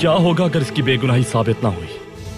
क्या होगा अगर इसकी बेगुनाही साबित ना हुई?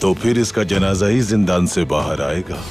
तो फिर इसका जनाजा ही जिंदान से बाहर आएगा।